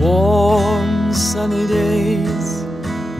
Warm sunny days,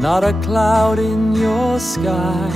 not a cloud in your sky.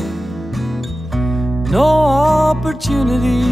No opportunity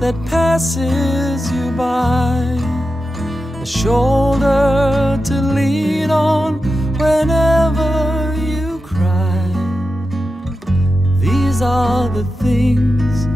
that passes you by. A shoulder to lean on whenever These are the things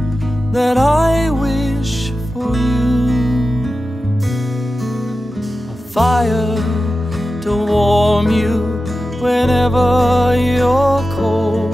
that I wish for you A fire to warm you whenever you're cold.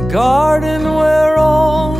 A garden where all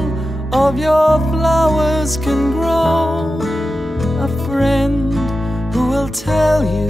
of your flowers can grow. A friend who will tell you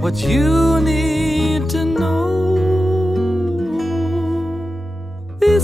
what you need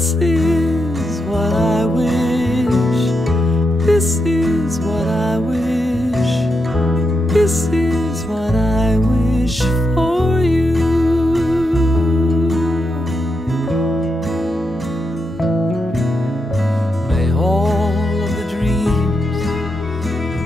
This is what I wish. This is what I wish. This is what I wish for you. May all of the dreams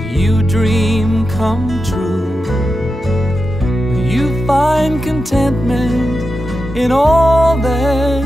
you dream come true. May you find contentment in all that.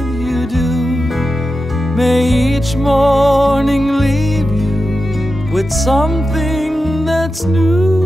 May each morning leave you with something that's new.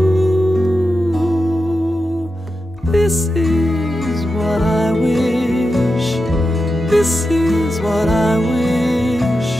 This is what I wish. This is what I wish.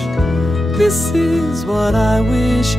This is what I wish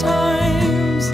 times.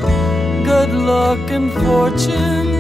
Good luck and fortune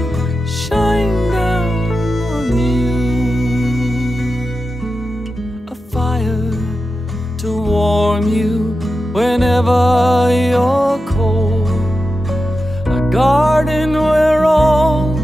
shine down on you. A fire to warm you whenever you're cold. A garden where all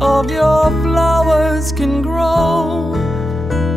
of your flowers can grow.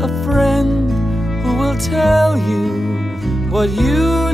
A friend who will tell you what you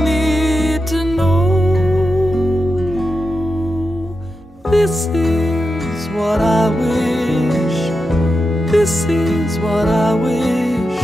This is what I wish. This is what I wish.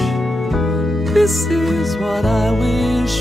This is what I wish